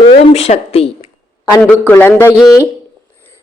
ஓம் சக்தி. அன்பு குழந்தையே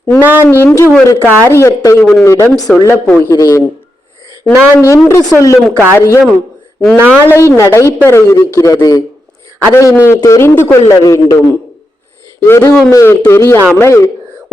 நான் இன்று ஒரு காரியத்தை உன்னிடம் சொல்லப் போகிறேன். நான் இன்று சொல்லும் காரியம் நாளை நடைபெற இருக்கிறது. அதை நீ தெரிந்து கொள்ள வேண்டும். எதுவுமே தெரியாமல்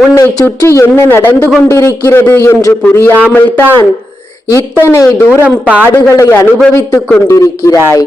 உன்னை சுற்றி என்ன நடந்து கொண்டிருக்கிறது என்று புரியாமல் தான் இத்தனை தூரம் பாடுகளை அனுபவித்துக் கொண்டிருக்கிறாய்.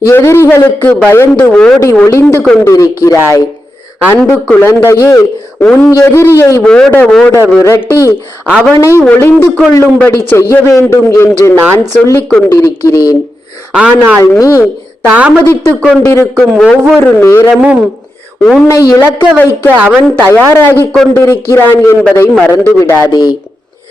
எதிரிகளுக்கு பயந்து ஓடி ஒளிந்து கொண்டிருக்கிறாய். அன்பு குழந்தையே உன் எதிரியை ஓட ஓட விரட்டி அவனை ஒளிந்து கொள்ளும்படி செய்ய வேண்டும் என்று நான் சொல்லிக் கொண்டிருக்கிறேன். ஆனால் நீ தாமதித்துக் கொண்டிருக்கும் ஒவ்வொரு நேரமும் உன்னை இழக்க வைக்க அவன் தயாராகிக் கொண்டிருக்கிறான் என்பதை மறந்துவிடாதே.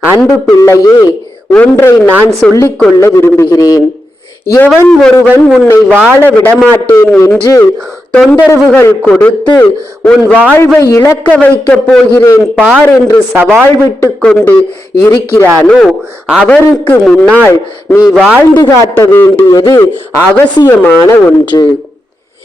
அன்பு பிள்ளையே ஒன்றை நான் சொல்லிக் கொள்ள விரும்புகிறேன். எவன் ஒருவன் உன்னை வாழ விடமாட்டேன் என்று தொந்தரவுகள் கொடுத்து உன் வாழ்வை இழக்க வைக்கப் போகிறேன் பார் என்று சவால் விட்டு கொண்டு இருக்கிறானோ? அவருக்கு முன்னால் நீ வாழ்ந்து காட்ட வேண்டியது அவசியமான ஒன்று.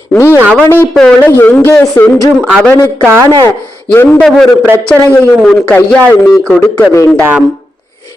நீ அவனைப் போல எங்கே சென்றும் அவனுக்கான எந்த ஒரு பிரச்சனையையும் உன் கையால் நீ கொடுக்க வேண்டாம்.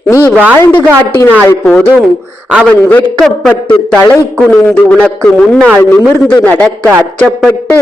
நீ வாழ்ந்து காட்டினால் போதும். அவன் வெட்கப்பட்டு தலை குனிந்து உனக்கு முன்னால் நிமிர்ந்து நடக்க அச்சப்பட்டு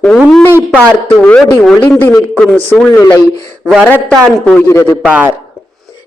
உன்னை பார்த்து ஓடி ஒளிந்து நிற்கும் சூழ்நிலை வரத்தான் போகிறது பார்.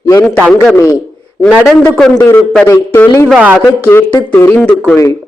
என் தங்கமே நடந்து கொண்டிருப்பதை தெளிவாக கேட்டு தெரிந்து கொள்.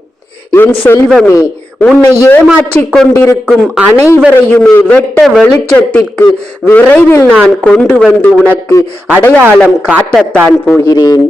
என் செல்வமே உன்னை ஏமாற்றிக் கொண்டிருக்கும் அனைவரையுமே வெட்ட வெளிச்சத்திற்கு விரைவில் நான் கொண்டு வந்து உனக்கு அடையாளம் காட்டத்தான் போகிறேன்.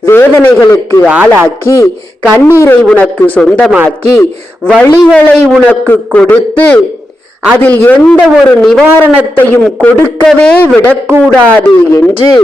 வேதனைகளுக்கு ஆளாக்கி கண்ணீரை உனக்கு சொந்தமாக்கி வழிகளை உனக்கு கொடுத்து அதில் எந்த ஒரு நிவாரணத்தையும் கொடுக்கவே விடக்கூடாது என்று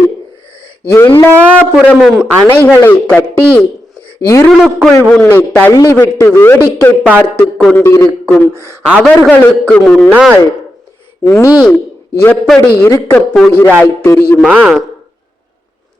எல்லா புறமும் அணைகளை கட்டி இருளுக்குள் உன்னை தள்ளிவிட்டு வேடிக்கை பார்த்து கொண்டிருக்கும் அவர்களுக்கு முன்னால் நீ எப்படி இருக்கப் போகிறாய் தெரியுமா?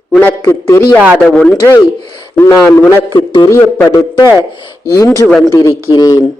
உனக்கு தெரியாத ஒன்றை நான் உனக்கு தெரியப்படுத்த இன்று வந்திருக்கிறேன்.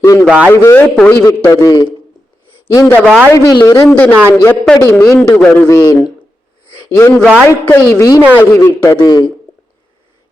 என் வாழ்வே போய்விட்டது. இந்த வாழ்வில் இருந்து நான் எப்படி மீண்டு வருவேன்? என் வாழ்க்கை வீணாகிவிட்டது.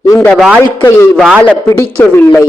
இந்த வாழ்க்கையை வாழ பிடிக்கவில்லை.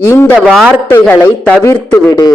இந்த வார்த்தைகளை தவிர்த்து விடு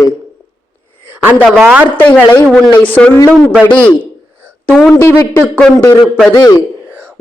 அந்த வார்த்தைகளை உன்னை சொல்லும்படி தூண்டிவிட்டு கொண்டிருப்பது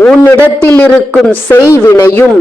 உன்னிடத்தில் இருக்கும் செய்வினையும்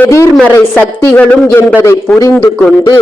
எதிர்மறை சக்திகளும் என்பதை புரிந்து கொண்டு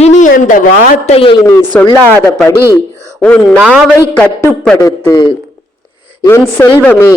இனி அந்த வார்த்தையை நீ சொல்லாதபடி உன் நாவை கட்டுப்படுத்து. என் செல்வமே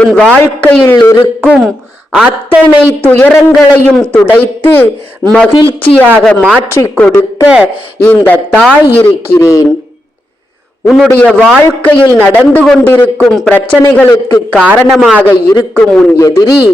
உன் வாழ்க்கையில் இருக்கும் அத்தனை துயரங்களையும் துடைத்து மகிழ்ச்சியாக மாற்றிக் கொடுக்க இந்த தாய் இருக்கிறேன். உன்னுடைய வாழ்க்கையில் நடந்து கொண்டிருக்கும் பிரச்சனைகளுக்கு காரணமாக இருக்கும் உன் எதிரி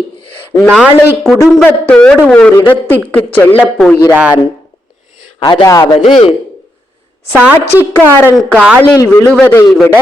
நாளை குடும்பத்தோடு ஓரிடத்திற்கு செல்லப் போகிறான். அதாவது சாட்சிக்காரன் காலில் விழுவதை விட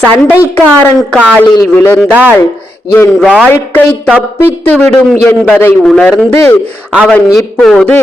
சண்டைக்காரன் காலில் விழுந்தால் என் வாழ்க்கை தப்பித்து விடும் என்பதை உணர்ந்து அவன் இப்போது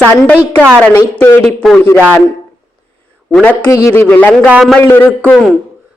சண்டைக்காரனை தேடிப் போகிறான். உனக்கு இது விளங்காமல் இருக்கும்.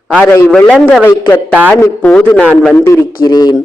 அதை விளங்க வைக்கத்தான் இப்போது நான் வந்திருக்கிறேன்.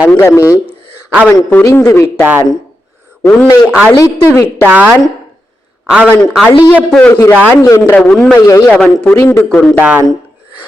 தங்கமே அவன் புரிந்து விட்டான். உன்னை அழித்து விட்டான். அவன் அழியப் போகிறான் என்ற உண்மையை அவன் புரிந்து கொண்டான்.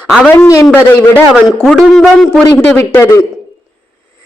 அவன் என்பதை விட அவன் குடும்பம் புரிந்துவிட்டது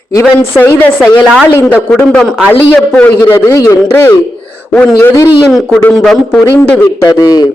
இவன் செய்த செயலால் இந்த குடும்பம் அழியப் போகிறது என்று உன் எதிரியின் குடும்பம் புரிந்துவிட்டது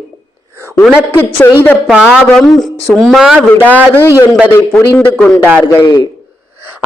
உனக்கு செய்த பாவம் சும்மா விடாது என்பதை புரிந்து கொண்டார்கள்.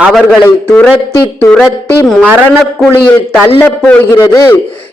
அவர்களை துரத்தி துரத்தி மரணக்குழியில் தள்ளப் போகிறது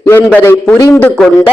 என்பதை புரிந்து கொண்ட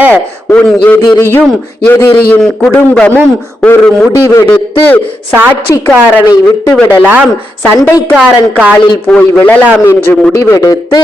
உன் எதிரியும் எதிரியின் குடும்பமும் ஒரு முடிவெடுத்து சாட்சிக்காரனை விட்டுவிடலாம் சண்டைக்காரன் காலில் போய் விழலாம் என்று முடிவெடுத்து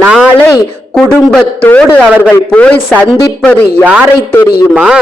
நாளை குடும்பத்தோடு அவர்கள் போய் சந்திப்பது யாரை தெரியுமா?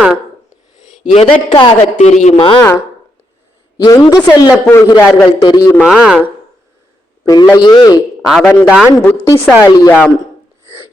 எதற்காக தெரியுமா? எங்கு செல்ல போகிறார்கள் தெரியுமா? பிள்ளையே அவன்தான் புத்திசாலியாம்.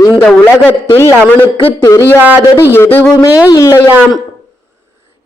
இந்த உலகத்தில் அவனுக்கு தெரியாதது எதுவுமே இல்லையாம்.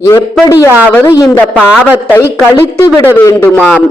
எப்படியாவது இந்த பாவத்தை கழித்து விட வேண்டுமாம்.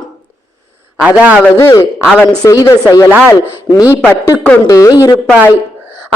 அதாவது அவன் செய்த செயலால் நீ பட்டுக்கொண்டே இருப்பாய்.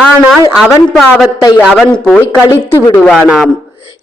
ஆனால் அவன் பாவத்தை அவன் போய் கழித்து விடுவானாம்.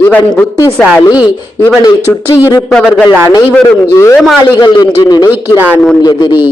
இவன் புத்திசாலி இவனை சுற்றியிருப்பவர்கள் அனைவரும் ஏமாளிகள் என்று நினைக்கிறான் உன் எதிரி.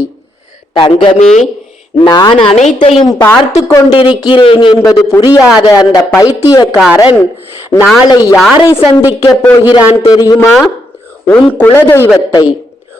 தங்கமே நான் அனைத்தையும் பார்த்து கொண்டிருக்கிறேன் என்பது புரியாத அந்த பைத்தியக்காரன் நாளை யாரை சந்திக்கப் போகிறான் தெரியுமா? உன் குலதெய்வத்தை.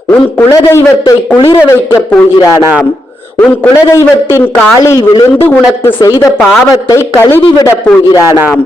உன் குலதெய்வத்தை குளிர வைக்கப் போகிறானாம். உன் குலதெய்வத்தின் காலில் விழுந்து உனக்கு செய்த பாவத்தை கழுவிவிடப் போகிறானாம்.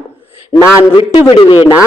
நான் விட்டு விடுவேனா?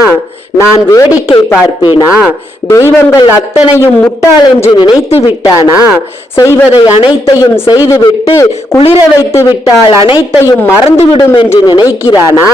நான் வேடிக்கை பார்ப்பேனா? தெய்வங்கள் அத்தனையும் முட்டாள் என்று நினைத்து விட்டானா? செய்வதை அனைத்தையும் செய்துவிட்டு குளிர வைத்து விட்டால் அனைத்தையும் மறந்துவிடும் என்று நினைக்கிறானா?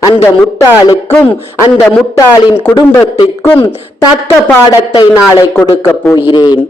அந்த முட்டாளுக்கும் அந்த முட்டாளின் குடும்பத்திற்கும் தக்க பாடத்தை நாளை கொடுக்கப் போகிறேன்.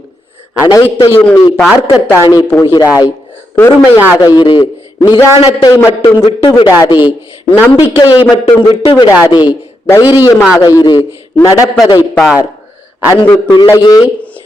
அனைத்தையும் நீ பார்க்கத்தானே போகிறாய்? பொறுமையாக இரு. நிதானத்தை மட்டும் விட்டுவிடாதே. நம்பிக்கையை மட்டும் விட்டுவிடாதே. தைரியமாக இரு. நடப்பதை பார். அன்பு பிள்ளையே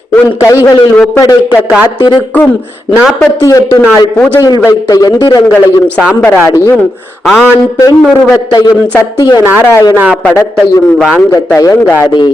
உன் கைகளில் ஒப்படைக்க காத்திருக்கும் நாற்பத்தி எட்டு நாள் பூஜையில் வைத்த எந்திரங்களையும் சாம்பராணியும் ஆண் பெண் உருவத்தையும் சத்திய நாராயணா படத்தையும் வாங்க தயங்காதே.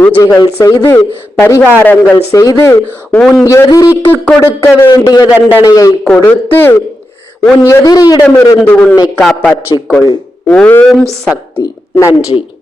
பூஜைகள் செய்து பரிகாரங்கள் செய்து உன் எதிரிக்கு கொடுக்க வேண்டிய தண்டனையை கொடுத்து உன் எதிரியிடமிருந்து உன்னை காப்பாற்றிக்கொள் ஓம் சக்தி. நன்றி.